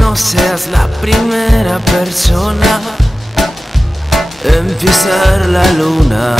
no seas la primera persona en pisar la luna.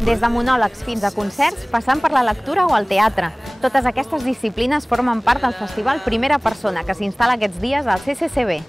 Des de monòlegs fins a concerts, passant per la lectura o el teatre. Totes aquestes disciplines formen part del festival Primera Persona, que s'instal·la aquests dies al CCCB.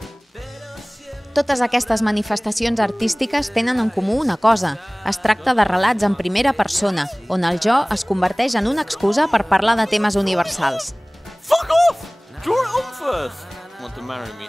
Totes aquestes manifestacions artístiques tenen en comú una cosa. Es tracta de relats en primera persona, on el jo es converteix en una excusa per parlar de temes universals. Fuck off! First! Want to marry me?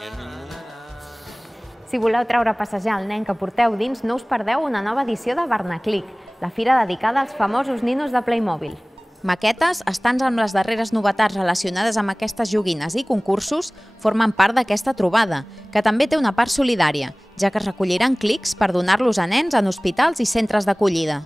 Si voleu treure a passejar el nen que porteu dins, no us perdeu una nova edició de Barnaclic, la fira dedicada als famosos ninos de Playmobil. Maquetes, estants amb les darreres novetats relacionades amb aquestes joguines i concursos formen part d'aquesta trobada, que també té una part solidària, ja que es recolliran clics per donar-los a nens en hospitals i centres d'acollida.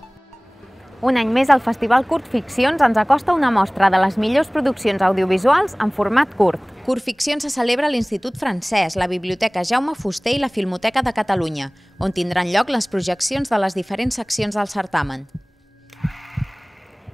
Un any més, el Festival Curt Ficcions ens acosta una mostra de les millors produccions audiovisuals en format curt. Curt Ficcions se celebra a l'Institut Francès, la Biblioteca Jaume Fuster i la Filmoteca de Catalunya, on tindran lloc les projeccions de les diferents seccions del certamen.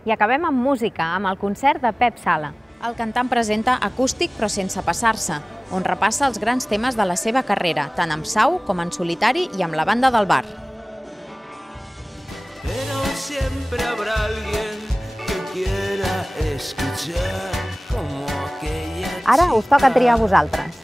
I acabem amb música, amb el concert de Pep Sala. El cantant presenta acústic però sense passar-se, on repassa els grans temes de la seva carrera, tant amb sau com en solitari i amb la banda del bar. Pero siempre habrá alguien que quiera escuchar como aquella Ara us toca triar a vosaltres.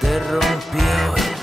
te rompió